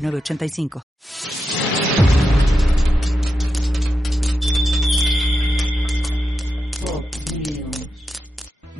985.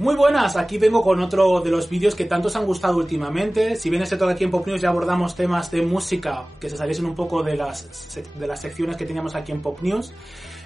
Muy buenas, aquí vengo con otro de los vídeos que tanto os han gustado últimamente. Si bien este todo aquí en Pop News ya abordamos temas de música que se saliesen un poco de las, de las secciones que teníamos aquí en Pop News.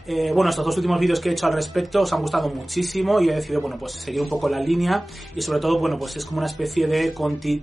Eh, bueno, estos dos últimos vídeos que he hecho al respecto os han gustado muchísimo y he decidido, bueno, pues seguir un poco la línea y sobre todo, bueno, pues es como una especie de,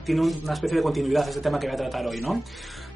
tiene una especie de continuidad este tema que voy a tratar hoy, ¿no?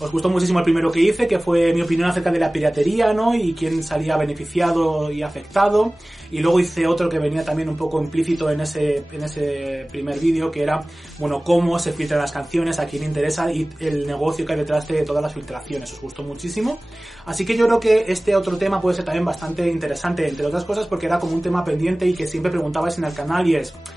Os gustó muchísimo el primero que hice, que fue mi opinión acerca de la piratería, ¿no? Y quién salía beneficiado y afectado. Y luego hice otro que venía también un poco implícito en ese, en ese primer vídeo, que era, bueno, cómo se filtran las canciones, a quién interesa y el negocio que hay detrás de todas las filtraciones. Os gustó muchísimo. Así que yo creo que este otro tema puede ser también bastante interesante, entre otras cosas, porque era como un tema pendiente y que siempre preguntabais en el canal y es,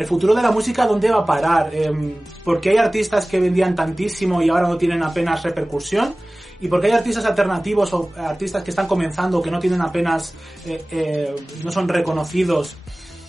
el futuro de la música, ¿dónde va a parar? Eh, ¿Por qué hay artistas que vendían tantísimo y ahora no tienen apenas repercusión? ¿Y por qué hay artistas alternativos o artistas que están comenzando que no tienen apenas, eh, eh, no son reconocidos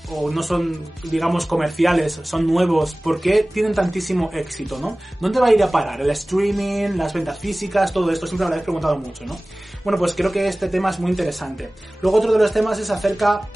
o no son, digamos, comerciales, son nuevos? ¿Por qué tienen tantísimo éxito, no? ¿Dónde va a ir a parar? ¿El streaming, las ventas físicas, todo esto? Siempre me lo habéis preguntado mucho, ¿no? Bueno, pues creo que este tema es muy interesante. Luego otro de los temas es acerca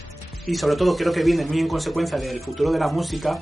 y sobre todo creo que viene muy en consecuencia del futuro de la música,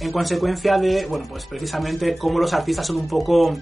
en consecuencia de, bueno, pues precisamente cómo los artistas son un poco,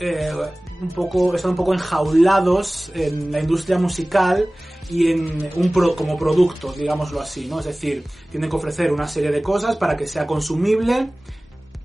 eh, un poco, están un poco enjaulados en la industria musical y en un pro, como producto, digámoslo así, ¿no? Es decir, tienen que ofrecer una serie de cosas para que sea consumible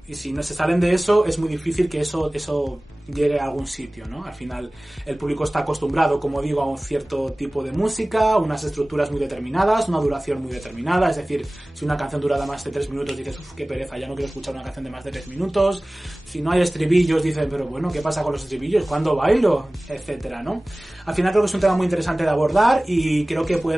y si no se salen de eso, es muy difícil que eso, eso llegue a algún sitio, ¿no? Al final el público está acostumbrado, como digo, a un cierto tipo de música, unas estructuras muy determinadas, una duración muy determinada, es decir, si una canción dura más de tres minutos dices, uff, qué pereza, ya no quiero escuchar una canción de más de tres minutos, si no hay estribillos dicen, pero bueno, ¿qué pasa con los estribillos? ¿Cuándo bailo? Etcétera, ¿no? Al final creo que es un tema muy interesante de abordar y creo que puede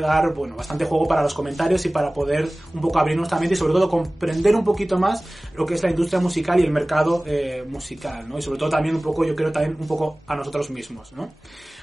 dar, bueno, bastante juego para los comentarios y para poder un poco abrirnos también y sobre todo comprender un poquito más lo que es la industria musical y el mercado eh, musical, ¿no? Y sobre todo también un poco yo creo también un poco a nosotros mismos, ¿no?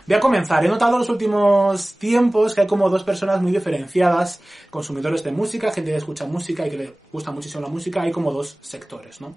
Voy a comenzar. He notado en los últimos tiempos que hay como dos personas muy diferenciadas, consumidores de música, gente que escucha música y que le gusta muchísimo la música, hay como dos sectores, ¿no?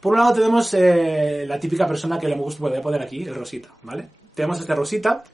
Por un lado tenemos eh, la típica persona que le gusta, voy poner aquí, el Rosita, ¿vale? Tenemos este Rosita,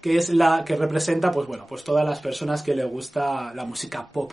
que es la que representa, pues bueno, pues todas las personas que le gusta la música pop.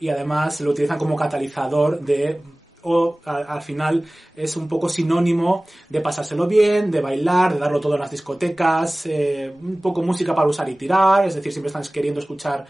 Y además lo utilizan como catalizador de o al, final es un poco sinónimo de pasárselo bien, de bailar, de darlo todo en las discotecas, eh, un poco música para usar y tirar, es decir, siempre están queriendo escuchar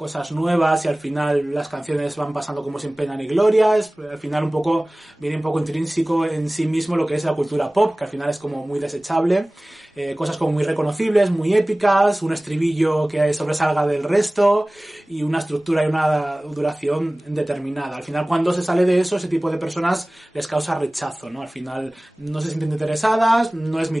cosas nuevas y al final las canciones van pasando como sin pena ni gloria, al final un poco viene un poco intrínseco en sí mismo lo que es la cultura pop, que al final es como muy desechable eh, cosas como muy reconocibles, muy épicas, un estribillo que sobresalga del resto y una estructura y una duración determinada. Al final, cuando se sale de eso, ese tipo de personas les causa rechazo, ¿no? Al final no se sienten interesadas, no es mi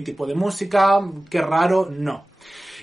tipo de música, qué raro, no.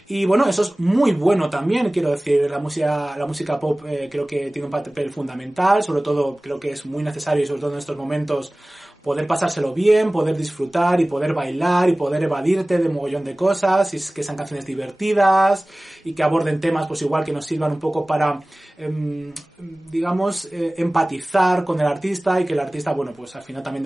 Y bueno, eso es muy bueno también, quiero decir, la música, la música pop eh, creo que tiene un papel fundamental, sobre todo creo que es muy necesario sobre todo en estos momentos poder pasárselo bien, poder disfrutar y poder bailar y poder evadirte de un mogollón de cosas y que sean canciones divertidas y que aborden temas pues igual que nos sirvan un poco para em, digamos eh, empatizar con el artista y que el artista bueno pues al final también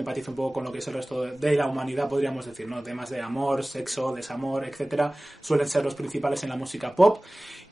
empatice un poco con lo que es el resto de, la humanidad podríamos decir no temas de amor sexo desamor etcétera suelen ser los principales en la música pop.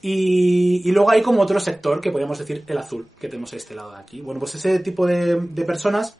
Y, luego hay como otro sector que podríamos decir el azul que tenemos a este lado de aquí. Bueno pues ese tipo de personas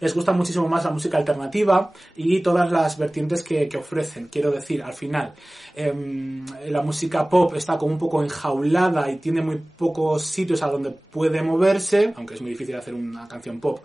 les gusta muchísimo más la música alternativa y todas las vertientes que, ofrecen. Quiero decir, al final, em, la música pop está como un poco enjaulada y tiene muy pocos sitios a donde puede moverse, aunque es muy difícil hacer una canción pop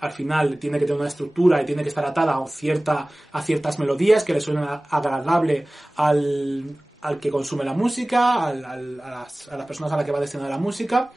al final tiene que tener una estructura y tiene que estar atada a, cierta, a ciertas melodías que le suenen agradable al, al que consume la música, a, las, a, las, personas a las que va destinada la música.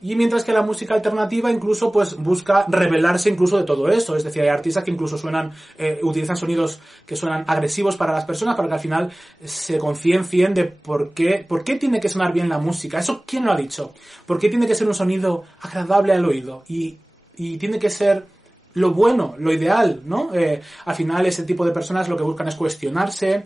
Y mientras que la música alternativa incluso pues busca revelarse incluso de todo eso. Es decir, hay artistas que incluso suenan, eh, utilizan sonidos que suenan agresivos para las personas para que al final se conciencien de por qué, por qué tiene que sonar bien la música. ¿Eso quién lo ha dicho? ¿Por qué tiene que ser un sonido agradable al oído? Y, y tiene que ser lo bueno, lo ideal, ¿no? Eh, al final ese tipo de personas lo que buscan es cuestionarse,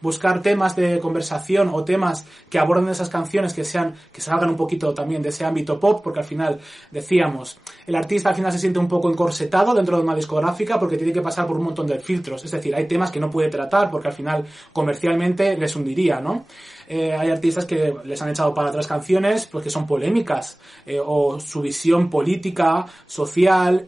buscar temas de conversación o temas que aborden esas canciones que sean, que salgan un poquito también de ese ámbito pop, porque al final, decíamos, el artista al final se siente un poco encorsetado dentro de una discográfica porque tiene que pasar por un montón de filtros, es decir, hay temas que no puede tratar porque al final comercialmente les hundiría, ¿no? Eh, hay artistas que les han echado para otras canciones pues que son polémicas eh, o su visión política, social,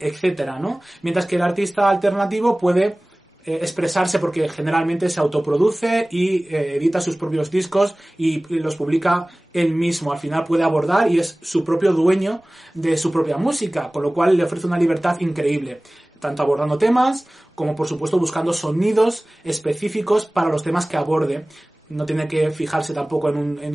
etcétera, ¿no? Mientras que el artista alternativo puede eh, expresarse porque generalmente se autoproduce y edita sus propios discos y, los publica él mismo. Al final puede abordar y es su propio dueño de su propia música, con lo cual le ofrece una libertad increíble tanto abordando temas como por supuesto buscando sonidos específicos para los temas que aborde no tiene que fijarse tampoco en, un, en,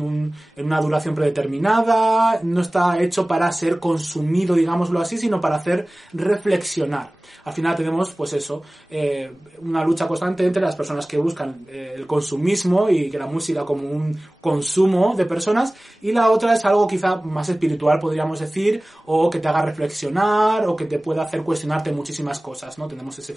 un, en, una duración predeterminada, no está hecho para ser consumido, digámoslo así, sino para hacer reflexionar. Al final tenemos, pues eso, eh, una lucha constante entre las personas que buscan eh, el consumismo y que la música como un consumo de personas, y la otra es algo quizá más espiritual, podríamos decir, o que te haga reflexionar, o que te pueda hacer cuestionarte muchísimas cosas, ¿no? Tenemos ese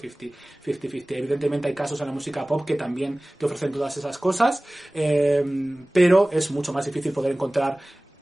50-50. Evidentemente hay casos en la música pop que también te ofrecen todas esas cosas, eh, pero es mucho más difícil poder encontrar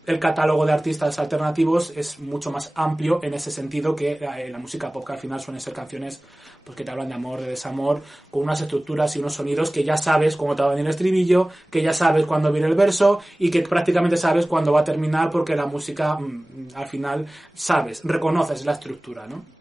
el catálogo de artistas alternativos es mucho más amplio en ese sentido que eh, la música pop, que al final suelen ser canciones pues, que te hablan de amor, de desamor, con unas estructuras y unos sonidos que ya sabes cómo te va a venir el estribillo, que ya sabes cuándo viene el verso y que prácticamente sabes cuándo va a terminar porque la música mm, al final sabes, reconoces la estructura, ¿no?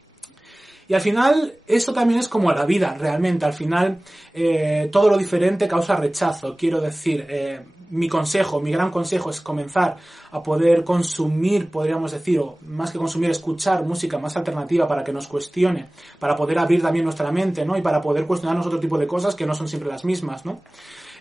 Y al final, eso también es como la vida, realmente. Al final, eh, todo lo diferente causa rechazo. Quiero decir, eh, mi consejo, mi gran consejo es comenzar a poder consumir, podríamos decir, o más que consumir, escuchar música más alternativa para que nos cuestione, para poder abrir también nuestra mente, ¿no? Y para poder cuestionarnos otro tipo de cosas que no son siempre las mismas, ¿no?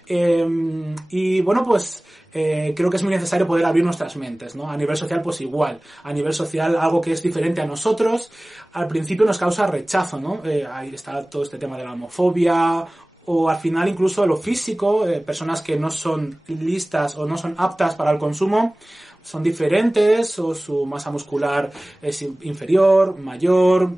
Eh, y bueno, pues eh, creo que es muy necesario poder abrir nuestras mentes, ¿no? A nivel social, pues igual. A nivel social, algo que es diferente a nosotros, al principio nos causa rechazo, ¿no? Eh, ahí está todo este tema de la homofobia o al final incluso lo físico, eh, personas que no son listas o no son aptas para el consumo, son diferentes o su masa muscular es inferior, mayor,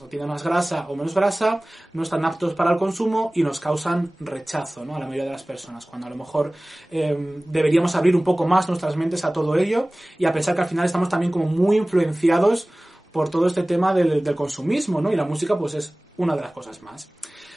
o tiene más grasa o menos grasa, no están aptos para el consumo y nos causan rechazo ¿no? a la mayoría de las personas, cuando a lo mejor eh, deberíamos abrir un poco más nuestras mentes a todo ello y a pensar que al final estamos también como muy influenciados por todo este tema del, del consumismo, ¿no? Y la música pues es una de las cosas más.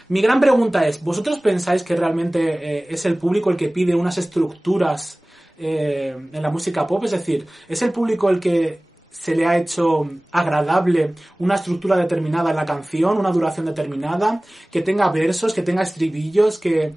Mi gran pregunta es, ¿vosotros pensáis que realmente eh, es el público el que pide unas estructuras eh, en la música pop? Es decir, ¿es el público el que se le ha hecho agradable una estructura determinada en la canción, una duración determinada, que tenga versos, que tenga estribillos, que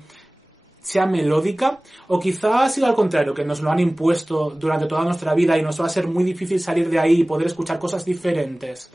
sea melódica, o quizá ha sido al contrario, que nos lo han impuesto durante toda nuestra vida y nos va a ser muy difícil salir de ahí y poder escuchar cosas diferentes.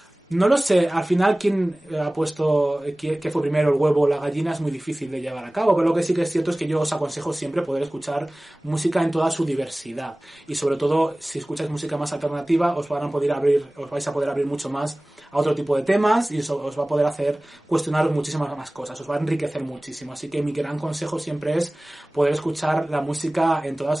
No lo sé, al final quién ha puesto, qué fue primero el huevo o la gallina es muy difícil de llevar a cabo, pero lo que sí que es cierto es que yo os aconsejo siempre poder escuchar música en toda su diversidad. Y sobre todo si escucháis música más alternativa os van a poder abrir, os vais a poder abrir mucho más a otro tipo de temas y eso os va a poder hacer cuestionaros muchísimas más cosas, os va a enriquecer muchísimo, así que mi gran consejo siempre es poder escuchar la música en todas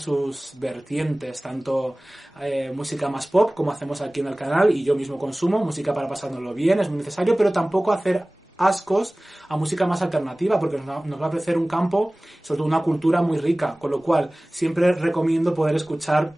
sus vertientes, tanto eh, música más pop como hacemos aquí en el canal y yo mismo consumo música para pasándolo bien, es muy necesario, pero tampoco hacer ascos a música más alternativa, porque nos va, a ofrecer un campo, sobre todo una cultura muy rica, con lo cual siempre recomiendo poder escuchar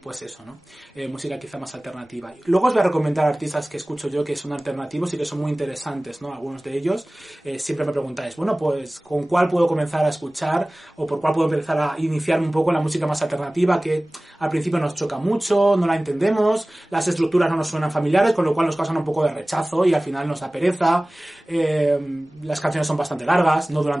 pues eso, ¿no? Eh, música quizá más alternativa. Luego os voy a recomendar artistas que escucho yo que son alternativos y que son muy interesantes, ¿no? Algunos de ellos eh, siempre me preguntáis, bueno, pues ¿con cuál puedo comenzar a escuchar o por cuál puedo empezar a iniciarme un poco la música más alternativa que al principio nos choca mucho, no la entendemos, las estructuras no nos suenan familiares, con lo cual nos causan un poco de rechazo y al final nos da pereza, eh, las canciones son bastante largas, no duran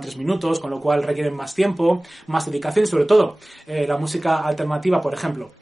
tres minutos, con lo cual requieren más tiempo, más dedicación y sobre todo la música alternativa, por ejemplo,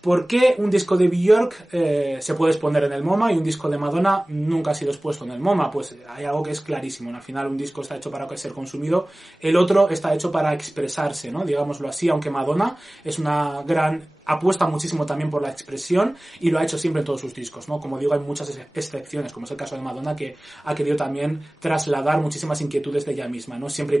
¿Por qué un disco de Björk eh, se puede exponer en el MoMA y un disco de Madonna nunca ha sido expuesto en el MoMA? Pues hay algo que es clarísimo. Al final un disco está hecho para ser consumido, el otro está hecho para expresarse, ¿no? Digámoslo así, aunque Madonna es una gran apuesta muchísimo también por la expresión y lo ha hecho siempre en todos sus discos, ¿no? Como digo, hay muchas excepciones, como es el caso de Madonna, que ha querido también trasladar muchísimas inquietudes de ella misma, ¿no? Siempre y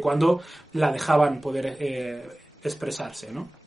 cuando la dejaban poder eh, expresarse, ¿no?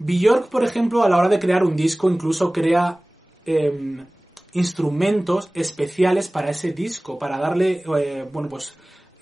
Björk, por ejemplo, a la hora de crear un disco, incluso crea em, instrumentos especiales para ese disco, para darle, eh, bueno, pues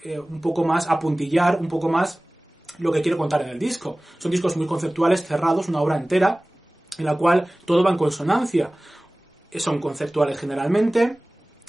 eh, un poco más, apuntillar un poco más lo que quiero contar en el disco. Son discos muy conceptuales, cerrados, una obra entera, en la cual todo va en consonancia. Son conceptuales generalmente,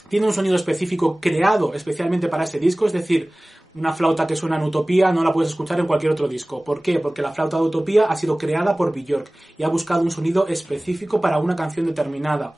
tiene un sonido específico creado especialmente para ese disco, es decir, una flauta que suena en Utopía no la puedes escuchar en cualquier otro disco. ¿Por qué? Porque la flauta de Utopía ha sido creada por Björk y ha buscado un sonido específico para una canción determinada.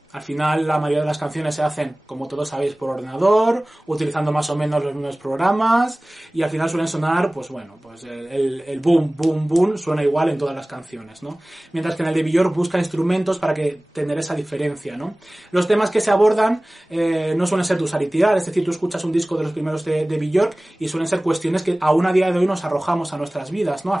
Al final la mayoría de las canciones se hacen, como todos sabéis, por ordenador, utilizando más o menos los mismos programas y al final suelen sonar, pues bueno, pues el, boom, boom, boom suena igual en todas las canciones, ¿no? Mientras que en el de Björk busca instrumentos para que tener esa diferencia, ¿no? Los temas que se abordan eh, no suelen ser tu saritidad, es decir, tú escuchas un disco de los primeros de, de Björk y suelen ser cuestiones que aún a día de hoy nos arrojamos a nuestras vidas, ¿no? Al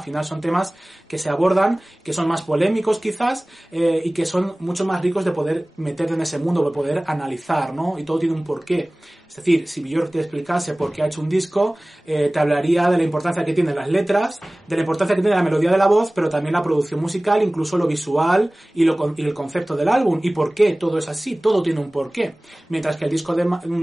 final son temas que se abordan, que son más polémicos quizás eh, y que son mucho más ricos de poder meter en ese mundo, de poder analizar, ¿no? Y todo tiene un porqué. Es decir, si Björk te explicase por qué ha hecho un disco, eh, te hablaría de la importancia que tienen las letras, de la importancia que tiene la melodía de la voz, pero también la producción musical, incluso lo visual y, lo, y el concepto del álbum. ¿Y por qué todo es así? Todo tiene un porqué. Mientras que el disco de un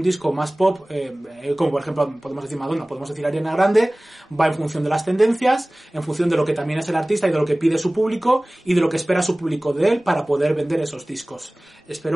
disco más pop, eh, eh, como por ejemplo podemos decir Madonna, podemos decir Ariana Grande, va en función de las tendencias, en función de lo que también es el artista y de lo que pide su público y de lo que espera su público de él para poder vender esos discos.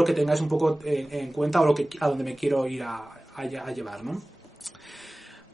Que tengáis un poco en, cuenta o lo que, a dónde me quiero ir a, a, llevar, ¿no?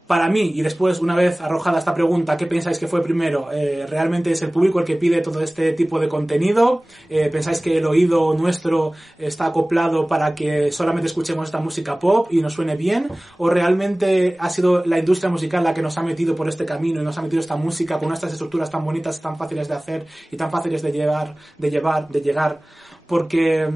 Para mí, y después, una vez arrojada esta pregunta, ¿qué pensáis que fue primero? Eh, ¿Realmente es el público el que pide todo este tipo de contenido? Eh, ¿Pensáis que el oído nuestro está acoplado para que solamente escuchemos esta música pop y nos suene bien? ¿O realmente ha sido la industria musical la que nos ha metido por este camino y nos ha metido esta música con estas estructuras tan bonitas, tan fáciles de hacer y tan fáciles de llevar, de llevar, de llegar? Porque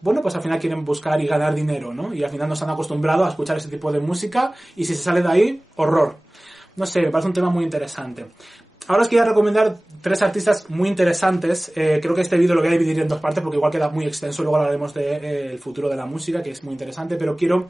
bueno, pues al final quieren buscar y ganar dinero, ¿no? Y al final nos han acostumbrado a escuchar ese tipo de música y si se sale de ahí, horror. No sé, me parece un tema muy interesante. Ahora os quería recomendar tres artistas muy interesantes. Eh, creo que este vídeo lo voy a dividir en dos partes porque igual queda muy extenso. Luego hablaremos del de, eh, futuro de la música, que es muy interesante. Pero quiero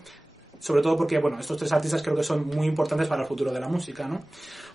sobre todo porque, bueno, estos tres artistas creo que son muy importantes para el futuro de la música, ¿no?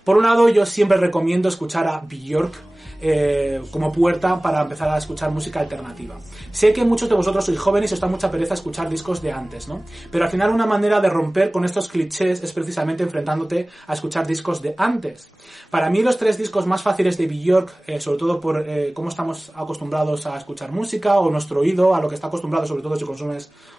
Por un lado, yo siempre recomiendo escuchar a Björk eh, como puerta para empezar a escuchar música alternativa. Sé que muchos de vosotros sois jóvenes y os da mucha pereza escuchar discos de antes, ¿no? Pero al final una manera de romper con estos clichés es precisamente enfrentándote a escuchar discos de antes. Para mí los tres discos más fáciles de Björk, eh, sobre todo por eh, cómo estamos acostumbrados a escuchar música o nuestro oído, a lo que está acostumbrado, sobre todo si consumes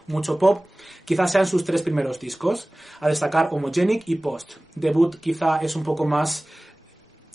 mucho pop, quizás sean sus tres primeros discos, a destacar Homogenic y Post. Debut quizá es un poco más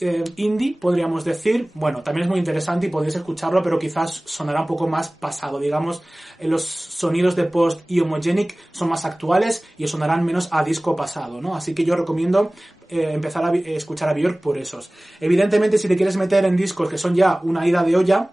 eh, indie, podríamos decir. Bueno, también es muy interesante y podéis escucharlo, pero quizás sonará un poco más pasado. Digamos, los sonidos de Post y Homogenic son más actuales y sonarán menos a disco pasado, ¿no? Así que yo recomiendo eh, empezar a escuchar a Björk por esos. Evidentemente, si te quieres meter en discos que son ya una ida de olla,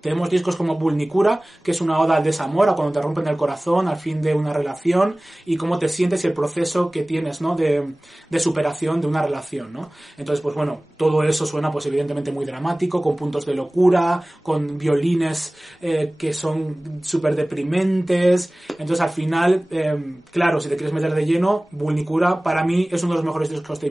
tenemos discos como Bulnicura, que es una oda al desamor, a cuando te rompen el corazón, al fin de una relación, y cómo te sientes y el proceso que tienes, ¿no? De, de, superación de una relación, ¿no? Entonces, pues bueno, todo eso suena, pues evidentemente muy dramático, con puntos de locura, con violines eh, que son súper deprimentes. Entonces, al final, eh, claro, si te quieres meter de lleno, Bulnicura, para mí, es uno de los mejores discos de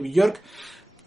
New York.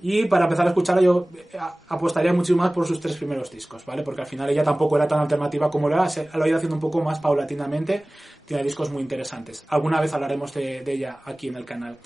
Y para empezar a escucharla yo eh, apostaría mucho más por sus tres primeros discos, ¿vale? Porque al final ella tampoco era tan alternativa como era, se lo ha ido haciendo un poco más paulatinamente, tiene discos muy interesantes. Alguna vez hablaremos de, ella aquí en el canal.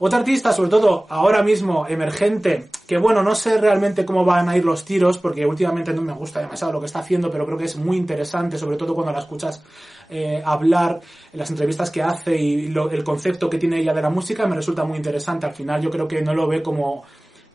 Otra artista, sobre todo ahora mismo emergente, que bueno, no sé realmente cómo van a ir los tiros, porque últimamente no me gusta demasiado lo que está haciendo, pero creo que es muy interesante, sobre todo cuando la escuchas eh, hablar, en las entrevistas que hace y el concepto que tiene ella de la música, me resulta muy interesante. Al final yo creo que no lo ve como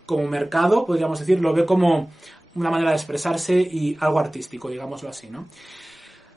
como mercado, podríamos decir, lo ve como una manera de expresarse y algo artístico, digámoslo así, ¿no?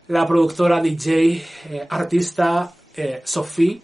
La productora, DJ, eh, artista, eh, Sophie,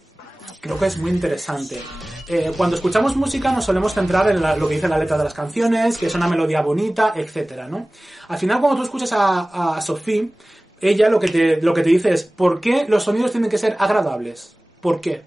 creo que es muy interesante. Eh, cuando escuchamos música nos solemos centrar en lo que dice la letra de las canciones, que es una melodía bonita, etcétera, ¿no? Al final, cuando tú escuchas a, a Sophie, ella lo que, te, lo que te dice es, ¿por qué los sonidos tienen que ser agradables? ¿Por qué?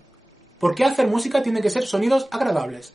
¿Por qué hacer música tiene que ser sonidos agradables?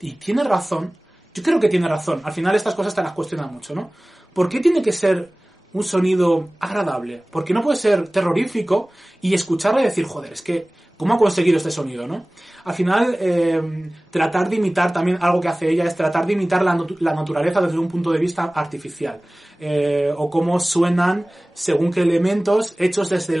Y tiene razón. Yo creo que tiene razón. Al final estas cosas te las cuestionan mucho, ¿no? ¿Por qué tiene que ser un sonido agradable? ¿Por qué no puede ser terrorífico y escucharla y decir, joder, es que ¿Cómo ha conseguido este sonido, no? Al final, eh, tratar de imitar también algo que hace ella es tratar de imitar la, naturaleza desde un punto de vista artificial. Eh, o cómo suenan según qué elementos hechos desde el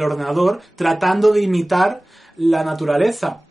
ordenador, tratando de imitar la naturaleza.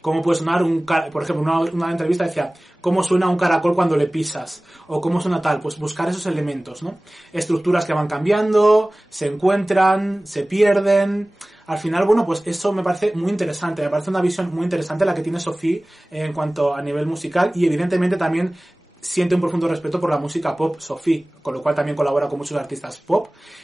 Cómo puede sonar un, por ejemplo, una, una entrevista decía, cómo suena un caracol cuando le pisas, o cómo suena tal, pues buscar esos elementos, ¿no? Estructuras que van cambiando, se encuentran, se pierden, al final, bueno, pues eso me parece muy interesante, me parece una visión muy interesante la que tiene Sophie en cuanto a nivel musical y evidentemente también siente un profundo respeto por la música pop Sophie, con lo cual también colabora con muchos artistas pop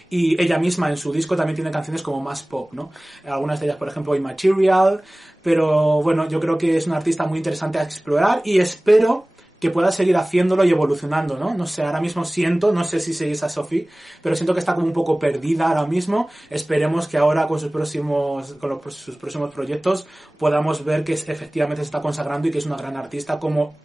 y ella misma en su disco también tiene canciones como más pop, ¿no? Algunas de ellas, por ejemplo, Immaterial, pero bueno, yo creo que es una artista muy interesante a explorar y espero que pueda seguir haciéndolo y evolucionando, ¿no? No sé, ahora mismo siento, no sé si seguís a Sophie, pero siento que está como un poco perdida ahora mismo. Esperemos que ahora con sus próximos, con sus próximos proyectos podamos ver que efectivamente se está consagrando y que es una gran artista como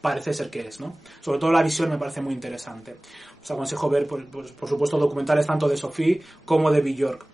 parece ser que es, ¿no? Sobre todo la visión me parece muy interesante. Os aconsejo ver, por, por supuesto, documentales tanto de Sophie como de Bjork.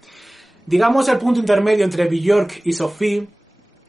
Digamos el punto intermedio entre Bjork y Sophie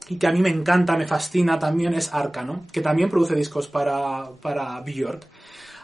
y que a mí me encanta, me fascina también es Arca, ¿no? Que también produce discos para, para Björk.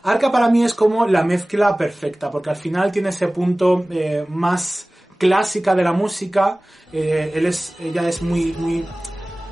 Arca para mí es como la mezcla perfecta, porque al final tiene ese punto eh, más clásica de la música. Eh, él es, ella es muy, muy,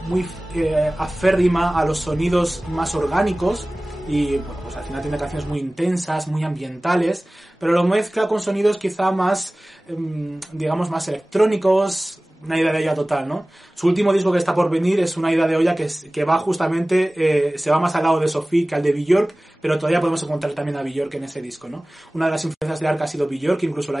muy eh, aférrima a los sonidos más orgánicos y pues al final tiene canciones muy intensas, muy ambientales, pero lo mezcla con sonidos quizá más, em, digamos, más electrónicos, una idea de olla total, ¿no? Su último disco que está por venir es una idea de olla que, que va justamente, eh, se va más al lado de Sophie que al de Björk, pero todavía podemos encontrar también a Björk en ese disco, ¿no? Una de las influencias de Ark ha sido Björk, incluso le ha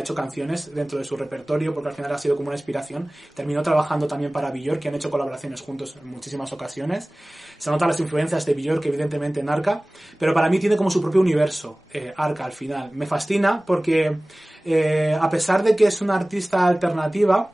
hecho canciones dentro de su repertorio, porque al final ha sido como una inspiración. Terminó trabajando también para Björk, que han hecho colaboraciones juntos en muchísimas ocasiones. Se notan las influencias de Björk, evidentemente, en Arca, pero para mí tiene como su propio universo, eh, Arca, al final. Me fascina porque, eh, a pesar de que es una artista alternativa,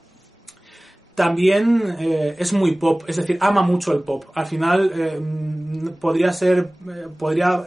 también eh, es muy pop, es decir, ama mucho el pop. Al final eh, podría ser, eh, podría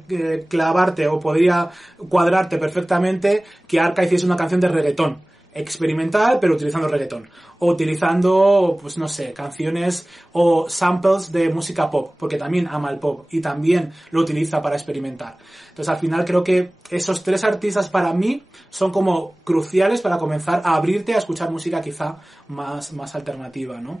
clavarte o podría cuadrarte perfectamente que Arca hiciese una canción de reggaetón experimental, pero utilizando reggaetón. O utilizando, pues no sé, canciones o samples de música pop, porque también ama el pop y también lo utiliza para experimentar. Entonces al final creo que esos tres artistas para mí son como cruciales para comenzar a abrirte a escuchar música quizá más, más alternativa, ¿no?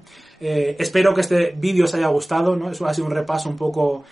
Eh, espero que este vídeo os haya gustado, ¿no? Eso ha sido un repaso un poco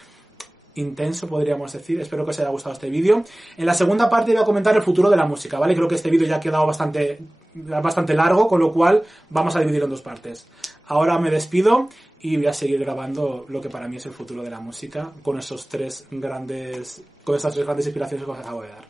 intenso, podríamos decir. Espero que os haya gustado este vídeo. En la segunda parte voy a comentar el futuro de la música, ¿vale? Creo que este vídeo ya ha quedado bastante, bastante largo, con lo cual vamos a dividirlo en dos partes. Ahora me despido y voy a seguir grabando lo que para mí es el futuro de la música con esos tres grandes, con estas tres grandes inspiraciones que os acabo de dar.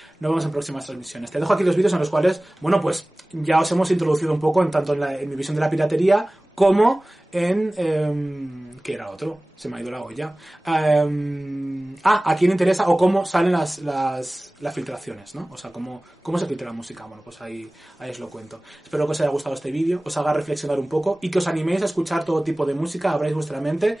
Nos vemos en próximas transmisiones. Te dejo aquí los vídeos en los cuales, bueno, pues ya os hemos introducido un poco en tanto en, mi visión de la piratería como en... Eh, ¿Qué era otro? Se me ha ido la olla. Em, ah, a quién interesa o cómo salen las, las, las, filtraciones, ¿no? O sea, cómo, cómo se filtra la música. Bueno, pues ahí, ahí os lo cuento. Espero que os haya gustado este vídeo, os haga reflexionar un poco y que os animéis a escuchar todo tipo de música, abráis vuestra mente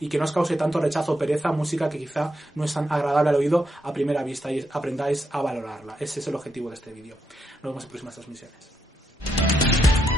y que no os cause tanto rechazo o pereza música que quizá no es tan agradable al oído a primera vista y aprendáis a valorarla. Ese es el objetivo de este vídeo. Nos vemos en próximas transmisiones.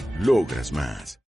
Logras más.